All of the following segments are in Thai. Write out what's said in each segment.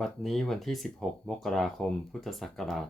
บัดนี้วันที่ 16 มกราคม พุทธศักราช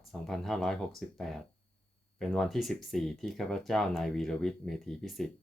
2568 เป็นวันที่ 14 ที่ข้าพเจ้านายวีรวิทย์ เมธีพิสิทธิ์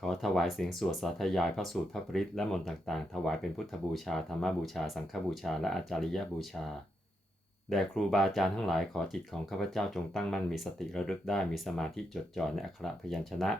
ขอถวายเสียงสวดสาธยายพระสูตรพระปริตและมนต์ต่างๆ ถวายเป็นพุทธบูชา ธรรมบูชา สังฆบูชา และอาจาริยบูชา แด่ครูบาอาจารย์ทั้งหลายขอจิตของข้าพเจ้าจงตั้งมั่นมีสติระลึกได้มีสมาธิจดจ่อในอักขระพยัญชนะ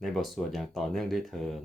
ในบทสวดอย่างต่อเนื่องด้วยเทิน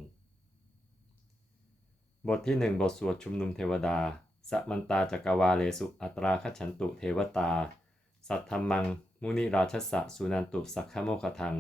บทที่หนึ่งบทสวดชุมนุมเทวดา สัมมันตาจักวาเลสุอัตราคฉันตุเทวตา สัทธรรมัง มุนิราชสะสุนันตุสักขโมคทัง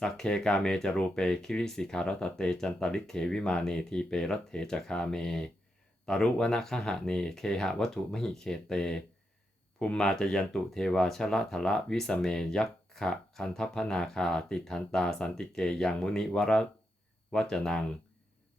สักเคกาเมจรูเปคิริสิคารตเตจันตริกเขวิมาเนทีเปรัตเถจคาเม ตรุวนาคหะเนเคหะวัตถุมหิเคเต ภูมิมาจยันตุเทวาชละทละวิสเมยักขะคันทัพนาคาติทันตาสันติเกยังมุนิวรวัจนัง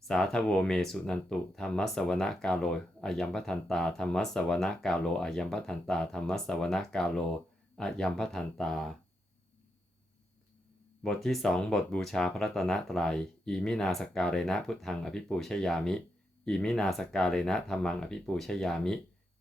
สาธโวเมสุนันตุธรรมสวนกาโลอายัมพทันตาธรรมสวนกาโลอายัมพทันตาธรรมสวนกาโลอายัมพทันตา บทที่สองบทบูชาพระรัตนตรอีมินาสกาเรนะพุทธังอภิปูชยามิอีมินาสกาเรนะธรรมังอภิปูชยามิ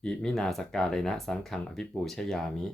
อิมินาสกาเรนะสังขังอภิปูชยามิ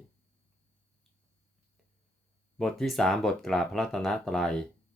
บทที่สามบทกราบพระรัตนตร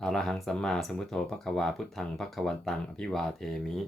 อรหังสัมมาสมพุทโธพระควาพุทธังพระควันตัง อภิวาเทมิ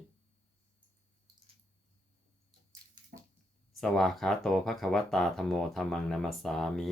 สวาขาโตพระควตาธโมธรรมังนามัสสามิ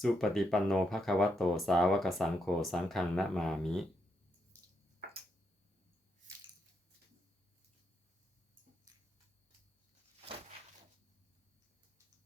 สุปฏิปันโนภควโตสาวกสังโฆสังฆังนะมามิ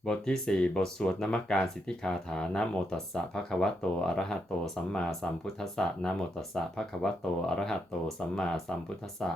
บทที่ 4 บทสวดนมักการสิทธิคาถานะโมตัสสะภะคะวะโตอะระหะโตสัมมาสัมพุทธัสสะนะโมตัสสะภะคะวะโตอะระหะโตสัมมาสัมพุทธัสสะ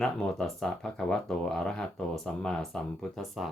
นะโมตัสสะภะคะวะโตอะระหะโตสัมมาสัมพุทธัสสะ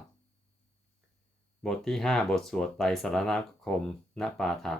บทที่ 5 บทสวดไตรสรณคมณปาฐะ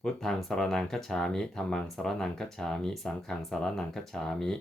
พุทธังสรนังคฉามิธรรมังสรนังคฉามิ สังฆังสรนังคฉามิ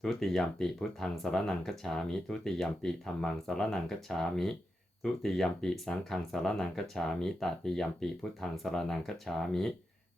ทุติยมปิพุทธังสรนังคฉามิ ทุติยมปิธรรมังสรนังคฉามิ ทุติยมปิสังฆังสารนังคัจฉามิตติยมปิพุทธังสารนังคัจฉามิ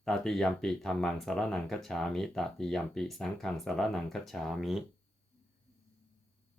ตติยมปิธรรมังสารนังคัจฉามิตติยมปิสังฆังสารนังคัจฉามิ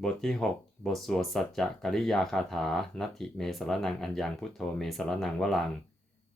บทที่ 6 บทสวดสัจจะกริยาคาถา นัตถิเมสรนังอัญญังพุทโธเมสรนังวลัง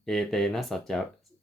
เอเตนะสัจจ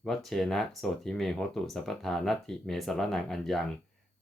วัชเชนะโสธิเมโหตุสัพพทานัตถิเมสรนังอัญญัง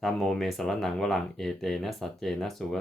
ธรรมโมเมสรนังวลัง เอเตนะสัจเจนะสุวั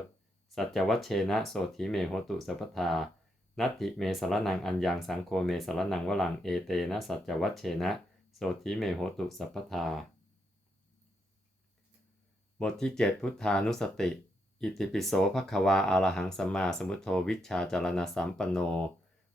สัจจวัชเชนะโสธิเมโหตุสัพพทา นัตถิเมสรนังอัญญังสังโฆเมสรนังวลังเอเตนะสัจวัชเชนะโสธิเมโหตุสัพพทา บทที่ 7 พุทธานุสติ อิติปิโสภควาอารหังสัมมาสมุทโธวิชชาจารณสัมปโน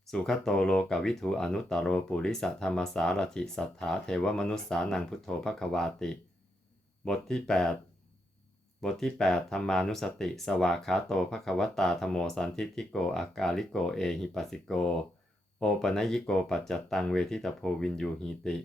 สุขโตโลกวิทูอนุตตโรปุริสธรรมสารถิสัทธาเทวมนุษสานังพุทโธภควาติ บทที่ 8 บทที่ 8 ธรรมานุสติ สวากขาโตภควตาธโมสันทิทิโกอากาลิโกเอหิปัสสิโก โอปนยิโกปัจจตังเวทิตโพวินยูหีติ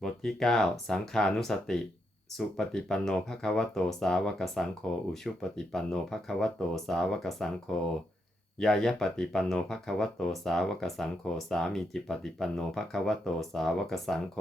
บทที่ 9 สังขานุสติ สุปฏิปันโนภควโตสาวกสังโฆอุชุปฏิปันโนภควโตสาวกสังโฆยายปฏิปันโนภควโตสาวกสังโฆสามีจิปฏิปันโนภควโตสาวกสังโฆ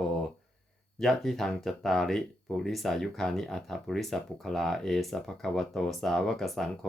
ยะทิทางจตาริ ปุริสายุคานิอัฏฐปุริสปุคลาเอสภควโตสาวกสังโฆ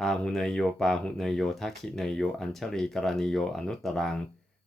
อาหุเนยโยปาหุเนยโยทักขิเนยโยอัญชลีกรณิโยอนุตตรัง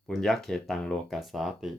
ปุญญเขตังโลกัสสาติ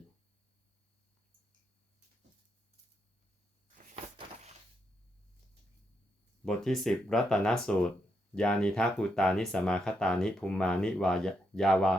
บทที่ 10 รัตนสูตร ยานิทาภูตานิสมาคตานิภูมานิวายยาวา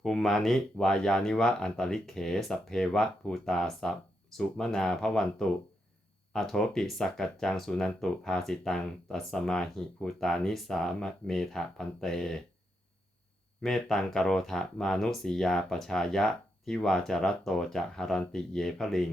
ภูมานิวายานิวะอันตริเขสัพเพวะภูตาสัพ สุมนาพวันตุ อโทปิสักกจังสุนันตุภาสิตัง ตัสมาหิภูตานิสามเมถะพันเต เมตังกโรธะมานุสียาปชายะทิวาจรตโตจะหรันติเยพลิง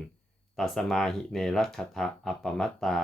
ตัสมาหิเนรัคทะอัปมัตตา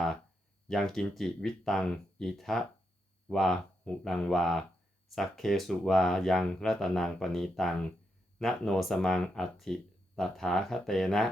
ยังกินจิวิตังอิทะวาหุนังวา สักเคสุวายังรัตนางปณีตังนะโนสมังอัติตถาคเตนะ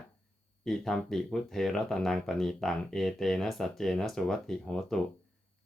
อิธรรมปิพุทเทรตนางปณีตัง เอเตนะสัจเจนะสุวัติโหตุ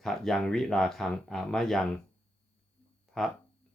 ขยังวิราคังอามะยังพระ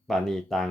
ปณีตัง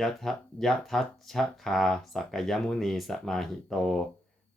ยะทะยะทัชชะคาสักยมุนีสมาหิโต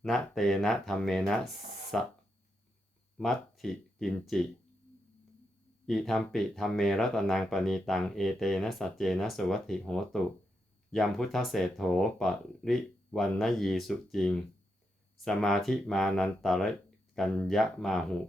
นะเตนะธรรมเมนะสมัตถิกินจิอิทัมปิธรรมเมรตนังปณีตัง เอเตนะสัจเจนะสุวัติโหตุ ยัมพุทธเศโถปริวันนยีสุจริง สมาธิมานันตระกัญญะมาหุ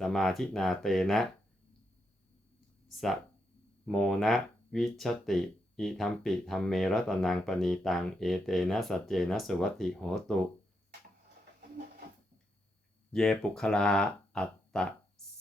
สมาธินาเตนะสะโมนะวิชติอิทัมปิธรรมเมรตนังปณีตังเอเตนะสัจเจนะสุวัติโหตุ เยปุคลาอัตตะ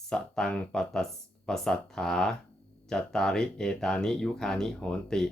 สตังปตัสปสัทธาจัตตาริเอตานิยุคานิโหนติ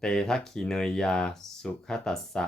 เตทักขีเนยยาสุขตัสสะ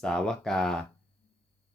สาวกา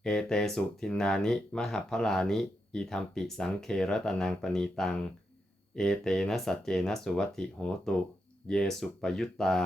เอเตสุทินนานิ มหพลานิ อีธรรมปิสังเครตนังปณีตัง เอเตนะสัจเจนะสุวัติโหตุ เยสุปยุตตา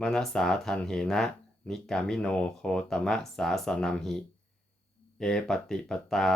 มนสาทันเหนะ นิกามิโนโคตมะสาสนัมหิ เอปติปตา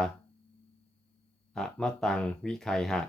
อะมะตังวิไคหะ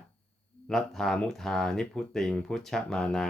รัตธามุทานิพุติงพุชฌมานา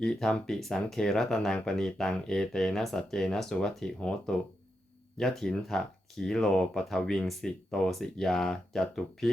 อิธรรมปิสังเครตนังปณีตัง เอเตนะสัจเจนะสุวัติโหตุ ยะถินทะขีโลปทวิงสิโตสิยาจตุพิ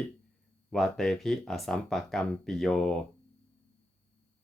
วาเตพิอสัมปกัมปิโย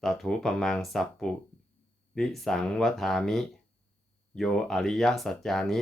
ตถูปมังสัปปุริสังวทามิ โยอริยสัจจานิ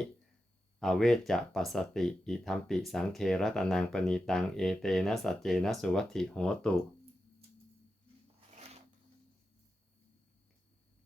อเวจจะปัสสติ อิทัมปิสังเครตนังปณีตังเอเตนะสัจเจนะสุวัติโหตุ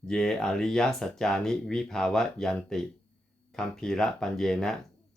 เยอริยสัจจานิวิภาวะยันติ คัมภีระปัญเยนะ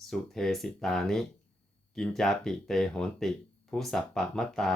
สุเทสิตานิ กินจาปิเตโหนติผู้สัปปะมตตา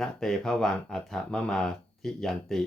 ณเตภวังอัฏฐมมาทิยันติ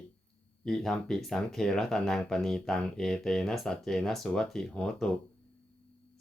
อิทัมปิสังเครตนังปณีตังเอเตนะสัจเจนะสุวัติโหตุ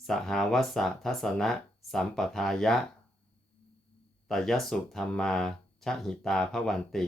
สหาวัสสะทัสนะสัมปทายะตยสุธรรมาชหิตาพวันติ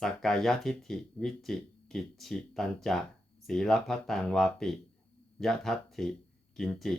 สักกายทิฏฐิวิจิกิจฉิตัญจะ ศีลพัตังวาปิ ยะทัตถิ กินจิ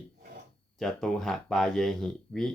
จตูหะปาเยหิวิ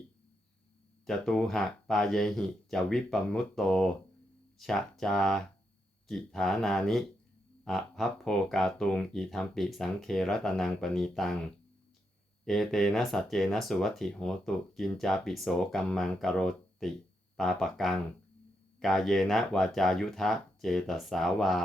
จตูหะปาเยหิจะวิปมุตโต ชะจากิฐานานิอะพัพโพกาตุงอิทัมปิสังเครตนังปณีตัง เอเตนะสัจเจนะสุวัติโหตุ กินจาปิโสกัมมังกโรติ ปาปะกัง กาเยนะวาจายุทะเจตสาวา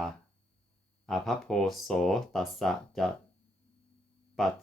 อภัพโพโสตัสสะจะ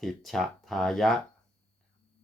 ฏิชะทายะ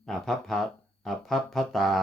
อภัพพะอภัพพตา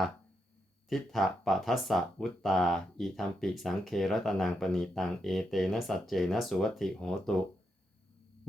ทิฏฐปัทัสสะวุตตา อิทัมปิสังเครตนังปณีตัง เอเตนะสัจเจนะสุวัติโหตุ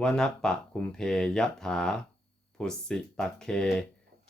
วนปะคุมเพยะถา ผุสิตะเค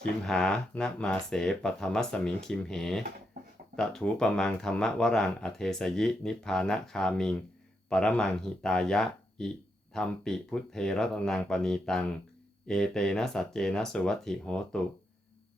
คิมหานะมาเสปธรรมสมิงคิมเหตะถูปมังธรรมวรังอเทสยิ นิพานะคามิง ปรมังหิตายะ อิธรรมปิพุทเทรตนังปณีตัง เอเตนะสัจเจนะสุวัติโหตุ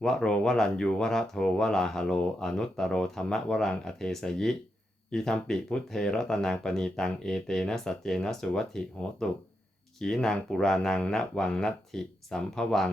วโรวรัญยูวระโทวราหโล อนุตตโรธรรมวรังอเทสยิ อิธรรมปิพุทเทรตนังปณีตังเอเตนะสัจเจนะสุวัติโหตุขีนางปุรานังณวังนัตถิสัมภวัง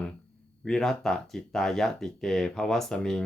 วิรัตะจิตตายะติเกภวสมิง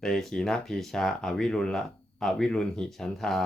เตขีนาพีชาอวิรุณละอวิรุณหิฉันทา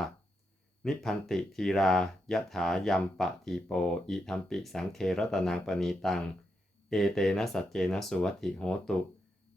นิพันติทีรายะถายัมปะทีโป อิธรรมปิสังเครตนังปณีตัง เอเตนะสัจเจนะสุวัติโหตุ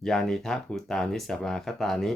ยานิทะภูตานิสมาคตานิ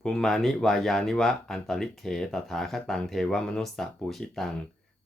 ภูมานิวายานิวะ อันตริเขตถาคตังเทวมนุสสะปูชิตัง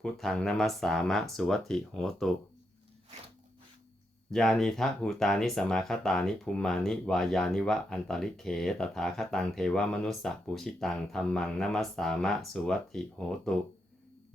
พุทธังนมัสสามะสุวัติโหตุ ยานิทะภูตานิสมาคตานิภูมานิวายานิวะ อันตริเขตถาคตังเทวมนุสสะปูชิตังธรรมังนมัสสามะสุวัติโหตุ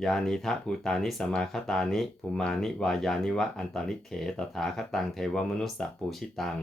ยานิทะภูตานิสมาคตานิภูมานิวายานิวะอันตริเขตถาคตังเทวมนุสสะปูชิตัง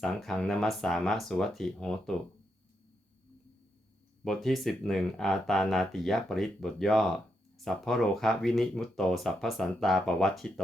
สังฆังนมัสสามะสุวัติโหตุ บทที่ 11 อาตานาติยปริตบทย่อ สัพพโรคะวินิมุตโต สัพพสันตาปวัชชิโต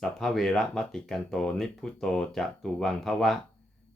สัพพเวระมติกันโตนิพุโตจะตุวังภวะ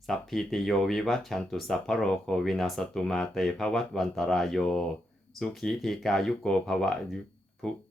สัพพีติโยวิวัชชันตุสัพพโรโควินาสตุมาเตภวัตวันตรายโย สุขีทีกายุโกภวะ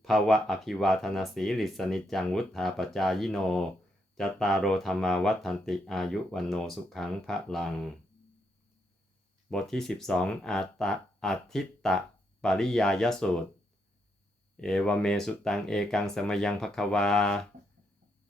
ภาวะอภิวาทนาสีลิสนิจังวุธาปจายโนจตตารโรธรรมาวัฏันติอายุวันโนสุขังพระลัง บทที่ 12 อาตะอาทิตตะปริยายสูตร เอวเมสุตังเอกังสมยังภควา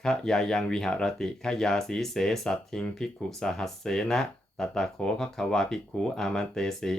ขยายังวิหารติขยาสีเสสัตทิงภิกขุสหัสเสนะตตะโขภควาภิกขุอามันเตสิ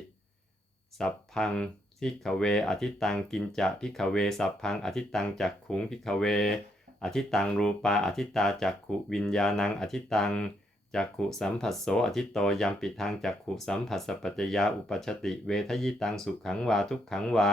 สัพพัง พิกเว อธิตังกินจะพิกเว สัพพัง อธิตังจักขุงพิกเว อธิตังรูปา อธิตาจักขุวิญญาณัง อธิตังจักขุสัมผัสโส อธิโตยัมปิทางจักขุสัมผัสสปัจจยาอุปชติ เวทยิตังสุขังวาทุกขังวา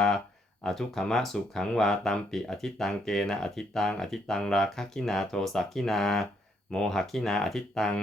อทุกขมะสุขังวาตัมปิอธิตังเกนะอธิตังอธิตังราคะกินาโทสักกินา โมหกินาอธิตัง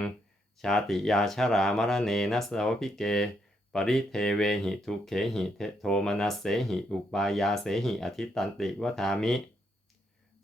ชาติยาชรามรเนนะสวพิเก ปริเทเวหิทุเขหิเทโทมนัสเสหิอุปายาเสหิอธิตันติวทามิ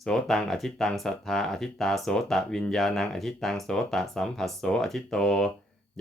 โสตังอธิตังสัทธาอธิตาโสตะวิญญาณังอธิตังโสตะสัมผัสโสอธิโต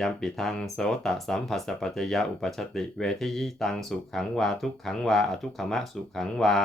ยัมปิทังโสตะสัมผัสปัจจยาอุปชติเวทยิตังสุขังวาทุกขังวาอทุกขมะสุขังวา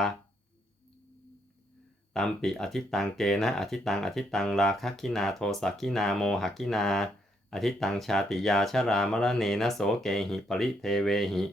ตัมปิอธิตังเกนะอธิตังอธิตังราคะกินาโทสักกินาโมหกินา อธิตังชาติยาชรามรเนนะโสเกหิปริเทเวหิ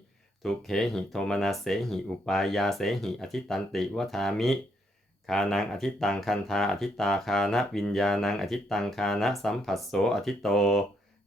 ทุเขหิโทมนัสเสหิอุปายาเสหิอธิตันติวทามิคานังอธิตังคันธาอธิตาคานะวิญญาณังอธิตังคานะสัมผัสโสอธิโต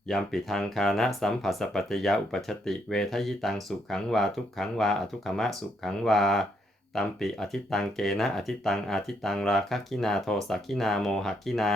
ยัมปิทางคานะสัมผัสสปัจจยาอุปชติ เวทยิตังสุขังวาทุกขังวาอทุกขมะสุขังวาตัมปิอธิตังเกนะอธิตังอาธิตังราคะกินาโทสักกินาโมหกินา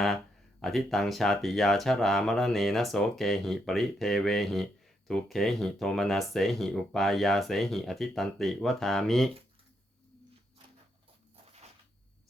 อธิตังชาติยาชรามรเนนะโสเกหิปริเทเวหิทุเขหิโทมนัสเสหิอุปายาเสหิอธิตันติวทามิ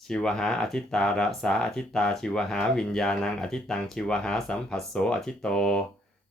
ชิวหาอธิตาระสาอธิตาชิวหาวิญญาณังอธิตังชิวหาสัมผัสโสอธิโต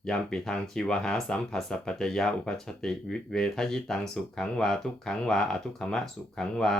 ยัมปิทางชิวหาสัมผัสสปัจจยาอุปชติวิเวทยิตังสุขังวาทุกขังวาอทุกขมะสุขังวา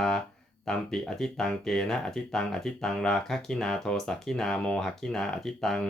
ตัมปิอธิตังเกนะอธิตังอธิตังราคะกินาโทสักกินาโมหกินาอธิตัง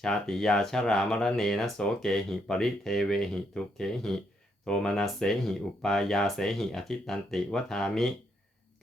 ชาติยาชรามรเนนะโสเกหิปริเทเวหิทุเขหิโทมนัสเสหิอุปายาเสหิอธิตันติวทามิ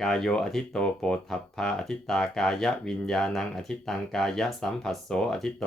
กายโยอธิโตโปถัพพาอธิตากายะวิญญาณังอธิตังกายะสัมผัสโสอธิโต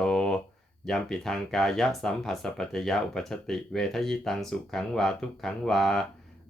ยัมปิทางกายะสัมผัสสปัจจยาอุปชติ เวทยิตังสุขังวาทุกขังวา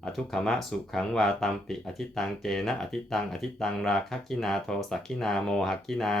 อทุกขมะสุขังวาตัมปิอธิตังเกนะอธิตังอธิตังราคะกินาโทสักกินาโมหกินา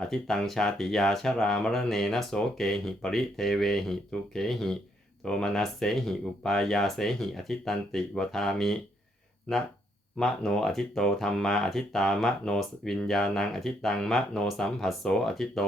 อธิตังชาติยาชรามรเนนะโสเกหิปริเทเวหิทุเขหิโทมนัสเสหิอุปายาเสหิอธิตันติวทามินะมะโนอธิโตธรรมาอธิตามะโนวิญญาณังอธิตังมะโนสัมผัสโสอธิโต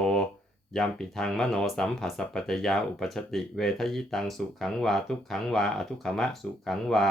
ยัมปิทางมโนสัมผัสสปัจจยาอุปชติ เวทยิตังสุขังวา ทุกขังวาอทุกขมะสุขังวา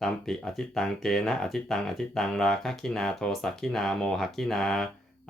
ตัมปิอธิตังเกนะอธิตังอธิตังราคะกินาโทสักกินาโมหกินา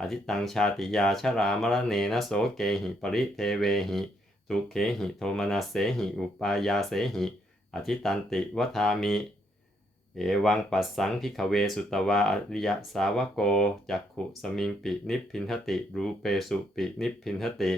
อธิตังชาติยาชรามรเนนะโสเกหิปริเทเวหิทุเขหิโทมนัสเสหิอุปายาเสหิ อธิตันติวทามิ เอวังปัสสังพิขเวสุตวาอริยสาวโกจักขุสมิงปินิพพินทติรูเปสุปินิพพินทติ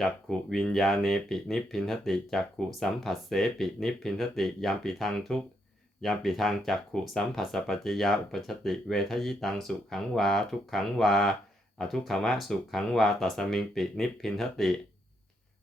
จักขุวิญญาเนปินิพพินทติจักขุสัมผัสเสปินิพพินทติยามปิทางทุกยามปิทางจักขุสัมผัสสปัจจยาอุปชติเวทยิตังสุขังวา ทุกขังวาอทุกขมะสุขังวาตัสมิงปินิพพินทติ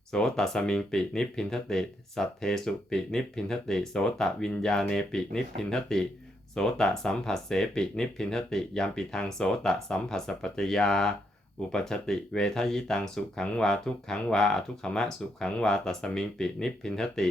โสตัสมิงปินิพพินทติ สัตเทสุปินิพพินทติ โสตวิญญาเนปินิพพินทติ โสตสัมผัสเสปินิพพินทติยามปิทางโสตสัมผัสสปัจจยา อุปชติเวทยิตังสุขังวาทุกขังวาอทุกขมะสุขังวาตัสมิงปินิพพินทติ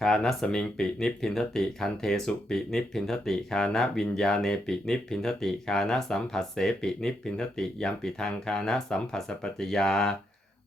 คานัสมิงปินิพพินทติคันเทสุปินิพพินทติคานะวิญญาเนปินิพพินทติคานะสัมผัสเสปินิพพินทติยามปิทางคานะสัมผัสปัจจยา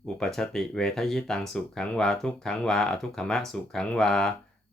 อุปชติเวทยิตังสุขังวาทุกขังวาอทุกขมะสุขังวา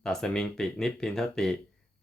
ตัสมิงปินิพพินทติ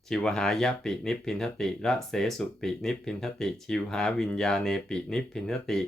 ชิวหายะปินิพพินทติระเสสุปินิพพินทติ ชิวหาวิญญาเนปินิพพินทติ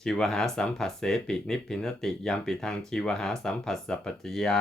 ชิวหาสัมผัสเสปินิพพินทติยามปิทางชิวหาสัมผัสสปัจจยา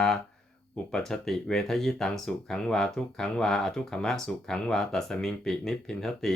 อุปชติเวทยิตังสุขังวาทุกขังวาอทุกขมะสุขังวาตัสมิงปินิพพินทติ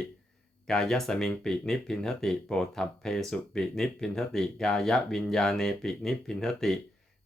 กายสมิงปินิพพินทติโปทัพเพสุปินิพพินทติ กายวิญญาเนปินิพพินทติ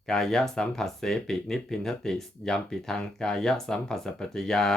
กายสัมผัสเสปินิพพินทติยามปิทางกายสัมผัสปัจจยา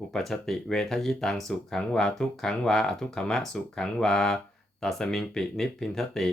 อุปชติเวทยิตังสุขังวาทุกขังวาอทุกขมะสุขังวาตัสมิงปินิพพินทติ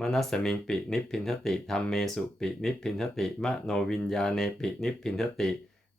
มนัสมิงปินิพพินทติธรรมเมสุปินิพพินทติ มโนวิญญาเนปินิพพินทติ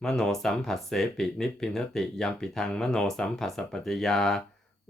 มโนสัมผัสเสปินิพพินทติยามปิทางมโนสัมผัสสปัจจยา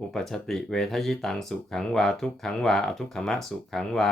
อุปชติเวทยิตังสุขังวาทุกขังวาอทุกขมะสุขังวา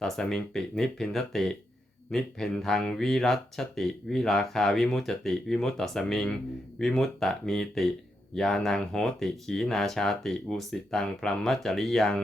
ตัสมิงปินิพพินทติ นิพเพนทังวิรัชติ วิราคาวิมุจติ วิมุตตสมิง วิมุตตมีติ ยานังโหติขีนาชาติอุสิตังพรหมจริยัง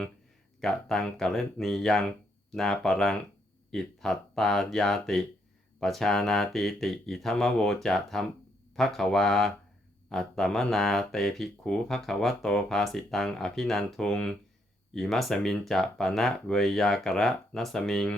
กะตังกะเลนียังนาปรังอิทัตตายาติปชานาตีติอิธรรมโวจะธรรมภควา อัตตมนาเตภิกขูภควโตภาสิตังอภินันทุง อิมัสมินจะปะนะเวยากระนัสมิง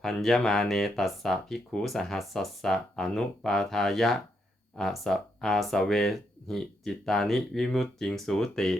พัญญมาเนตัสสะภิกขูสหัสสสสะอนุปาทายะอาสอาสเวหิจิตานิวิมุตติงสูติ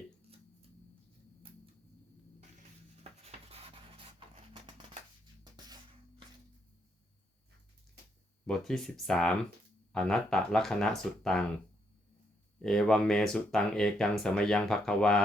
บทที่ 13 อนัตตลักณะสุดตัง เอวัมเมสุตังเอกังสมยังภควา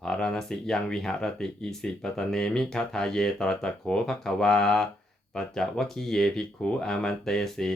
ภารณสิยังวิหารติอิสิปตเนมิคาทาเยตรตะโขภควา ปัจจวคีเยภิกขูอามันเตสิ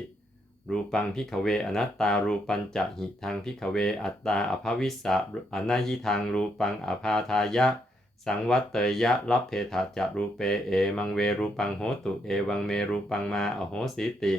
รูปังพิขเวอนัตตารูปัญจะหิทังพิขเวอัตตาอภวิสสะอนายิทังรูปังอภาทายะ สังวัตเตยะรับเพทาจะรูเปเอมังเวรูปังโหตุเอวังเมรูปังมาอโหสิติ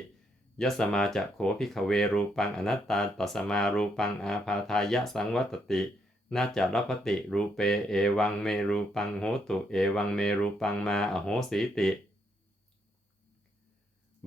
ยสมาจะโขพิขเวรูปังอนัตตาตัสมารูปังอาภาทายะสังวัตตินาจะรับปติรูเปเอวังเมรูปังโหตุเอวังเมรูปังมาอโหสิติ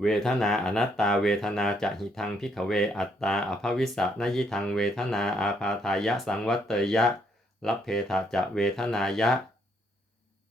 เวทนาอนัตตาเวทนาจะหิทังพิขเวอัตตาอภวิสสะนยิทังเวทนาอาภาทายะสังวัตเตยะรับเพทาจะเวทนายะ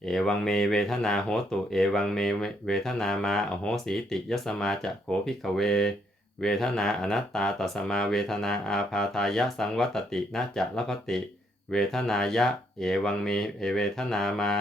เอวังเมเวทนาโหตุ เอวังเมเวทนามาอโหสีติยสมาจะโขพิขเว เวทนาอนัตตาตัสมาเวทนาอาภาทายะสังวัตตินาจะละพติ เวทนายะ เอวังเมเอเวทนามา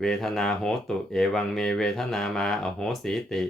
เวทนาโหตุ เอวังเมเวทนามาอโหสีติ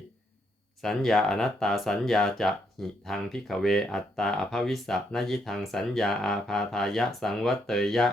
สัญญาอนัตตาสัญญาจะหิทังพิขเว อัตตาอภวิสสะนยิทังสัญญาอาภาทายะสังวัตเตยะ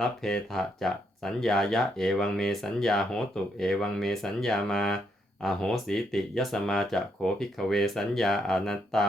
รับเพทะจะสัญญายะเอวังเมสัญญาโหตุเอวังเมสัญญามาอาโหสีติยสมาจะโขพิกเวสัญญาอนัตตา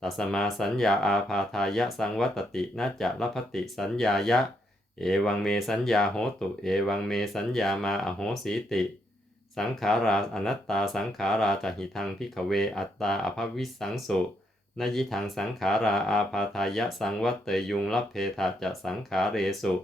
ตัสมาสัญญาอาภาทายะสังวัตตินาจะรับพติสัญญายะ เอวังเมสัญญาโหตุเอวังเมสัญญามาอโหสีติ สังขาราอนัตตาสังขาราจะหิทังพิกเวอัตตาอภวิสังสุนยิทังสังขาราอาภาทายะสังวัตเตยุงรับเพทาจะสังขาเรสุ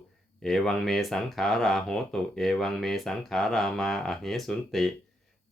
เอวังเมสังขาราโหตุ เอวังเมสังขารามาอเหสุนติ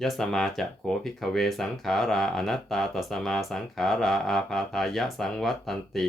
ยสมาจะโขพิกเวสังขาราอนัตตาตสมาสังขาราอาภาทายะสังวัตตันติ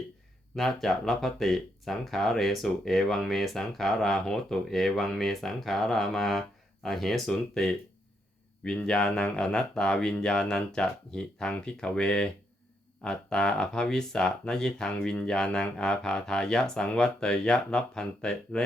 นาจะรพติ สังขาเรสุ เอวังเมสังขาราโหตุ เอวังเมสังขารามาอเหสุนติ วิญญาณังอนัตตาวิญญาณันจะหิทังพิกเว อัตตาอภวิสสะนยิทังวิญญาณังอาภาทายะสังวัตเตยะรับพันเตเล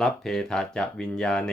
รับเพทาจะวิญญาเน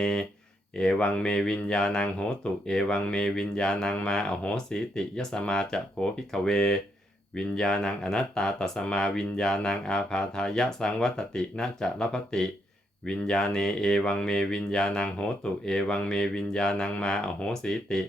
เอวังเมวิญญาณังโหตุเอวังเมวิญญาณังมาอโหสีติยสมาจะโขพิกเว วิญญาณังอนัตตาตสมาวิญญาณังอาภาทายะสังวัตตินาจะรับพติ วิญญาเนเอวังเมวิญญาณังโหตุเอวังเมวิญญาณังมาอโหสีติ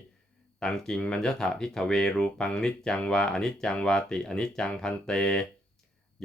ตังกิงมัญญถาพิกเวรูปังนิจจังวาอนิจจังวาติอนิจจังพันเต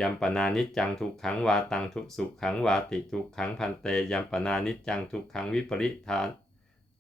ยัมปนานิจจังทุกขังวาตังทุกสุขังวาติทุกขังพันเตยัมปนานิจจังทุกขังวิปริธาน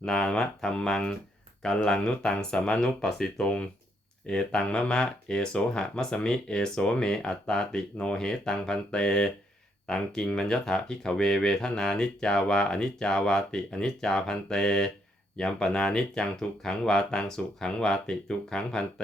นามะธรรมังกัลลังนุตังสมานุปัสสิตุงเอตังมะมะเอโสหะมัสมิเอโสเมอัตตาติโนเหตังพันเตตังกิงมัญญถาพิกเวเวทนานิจจาวาอนิจจาวาติอนิจจาพันเต ยัมปนานิจังทุกขังวาตังสุขังวาติทุกขังพันเต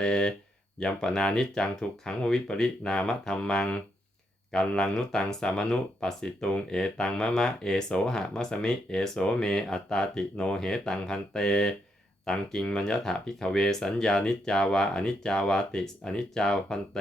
ยัมปนานิจังทุกขังวิปริณามธรรมังกัลลังนุตังสามนุปัสสิตุงเอตังมะมะเอโสหะมัสมิเอโสเมอัตตาติโนเหตังพันเต ตังกิงมัญญถาพิกเวสัญญานิจาวาอนิจจาวาติอนิจจาพันเต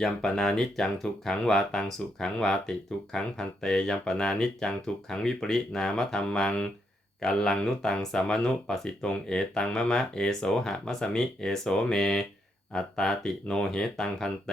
ยัมปนานิจังทุกขังวาตังสุขังวาติทุกขังพันเตยัมปนานิจจังทุกขังวิปริณามธรรมัง กัลลังนุตังสามนุปสิตงเอตังมะมะเอโสหะมัสมิเอโสเม อัตตาติโนเหตังพันเต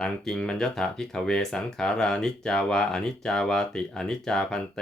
ตังกิงมัญญถาพิขเวสังขารานิจจาวาอนิจจาวาติอนิจจาพันเต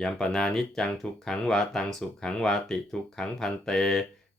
ยัมปนานิจจังทุกขังวาตังสุขังวาติทุกขังพันเต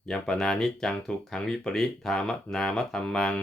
ยัมปนานิจจังทุกขังวิปริธามนามธรรมัง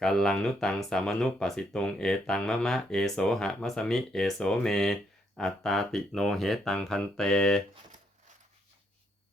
กัลลังนุตังสามนุปสิตงเอตังมะมะเอโสหะมัสมิเอโสเม อัตตาติโนเหตังพันเต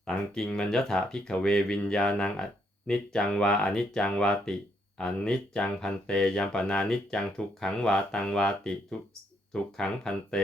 ตังกิงมัญญถาพิกเววิญญาณังอนิจจังวาอนิจจังวาติอนิจจังพันเตยัมปนานิจจังทุกขังวาตังวาติทุทุกขังพันเต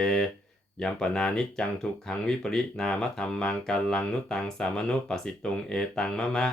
ยัมปนานิจจังทุกขังวิปริณามธรรมมังกัลลังนุตังสามนุปปสิตุงเอตังมะมะ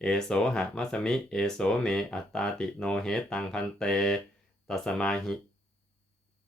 เอโสหะมัสมิ เอโสเมอัตตาติโนเหตังพันเต ตัสมาหิ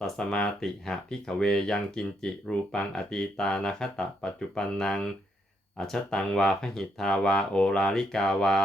ตัสมาติหะพิขเวยังกินจิรูปังอตีตานาคตะปัจจุปันนังอชตังวาพหิทาวาโอลาลิกาวา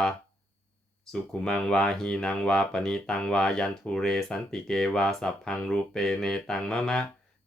สุขุมังวาหีนังวาปณีตังวายันทูเรสันติเกวาสัพพังรูเปเนตังมะมะ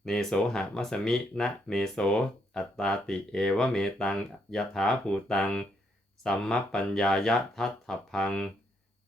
เนโสหะมัสมินะเมโสอัตตาติเอวเมตังยถาภูตัง สัมมปัญญายะทัตถพัง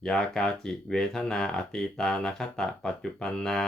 ยากาจิเวทนาอตีตานาคตะปัจจุปันนา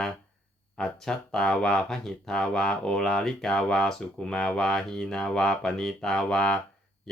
อัจฉตาวาพหิทาวา โอลาลิกาวา สุกุมาวา หีนาวา ปณีตาวา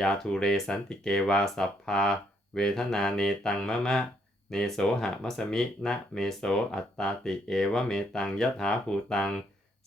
ยาทูเรสันติเกวา สัพพา เวทนาเนตังมะมะ เนโสหะมัสมิ นะเมโสอัตตาติเอวเมตังยถาภูตัง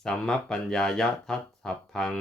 สัมมปัญญายะทัตถพัง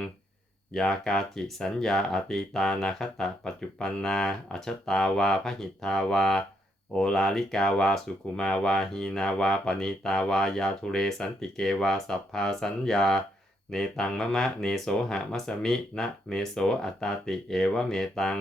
ยากาจิสัญญาอติตานาคตะปัจจุปันนา อัชตาวาพหิทาวา โอลาลิกาวาสุขุมาวาหีนาวาปณีตาวายาทุเรสันติเกวาสัพพาสัญญา เนตังมะมะเนโสหะมัสมินะเมโสอัตตาติเอวะเมตัง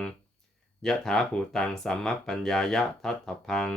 ยะถาภูตังสัมมปัญญายะทัตถพัง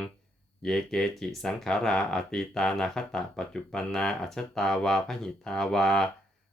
เยเกจิสังขาราอติตานาคตะปัจจุปันาอัชตาวาพหิทาวา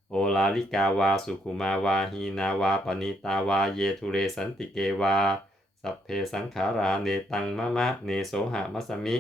โอลาลิกาวาสุขุมาวาหีนาวาปณีตาวาเยทุเรสันติเกวา สัพเพสังขาราเนตังมะมะเนโสหะมัสมิ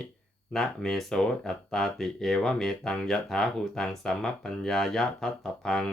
นะเมโสอัตตาติเอวะเมตังยะถาภูตังสัมมปัญญายะทัตถพัง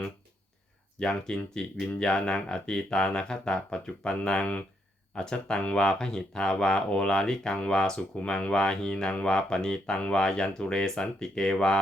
ยังกินจิวิญญาณังอตีตานาคตะปัจจุปันนัง อัชตังวาพหิทาวาโอลาลิกังวาสุขุมังวาหีนังวาปณีตังวายันตุเรสันติเกวา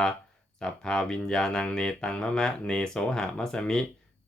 สัพพาวิญญาณังเนตังมะมะเนโสหะมัสมิ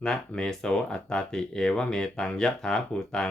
นะเมโสอัตตาติเอวะเมตังยะถาภูตัง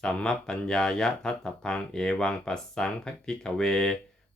สัมมปัญญายะทัตถพังเอวังปัสสังพิกเว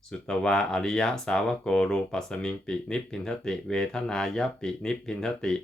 สุตวาอริยะสาวโกรูปัสมิงปินิพพินทติ เวทนายปินิพพินทติ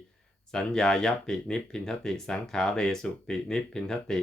สัญญายปินิพพินทติ สังขาเรสุปินิพพินทติ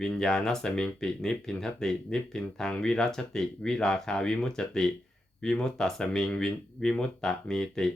วิญญาณสมิงปินิพพินทติ นิพพินทางวิรัชติ วิราคาวิมุจติ วิมุตตสมิงวิมุตตมีติ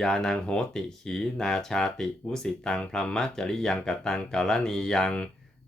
ยานังโหติขีนาชาติอุสิตังพรหมจริยังกตังกาลนียัง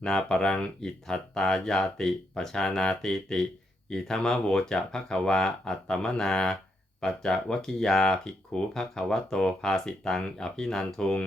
นาปรังอิทัตตายาติปชานาติติ อิธรรมโวจะภควาอัตตมนา ปัจจวคิยาภิกขูภควโตภาสิตังอภินันทุง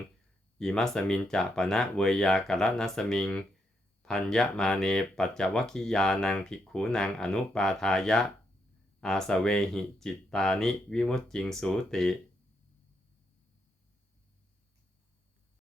อิมัสมินจะปณะเวยากรณสมิง พัญญมาเนปัจจวคิยานังภิกขูนางอนุปาทายะ อาสเวหิจิตตานิวิมุตจิงสูติ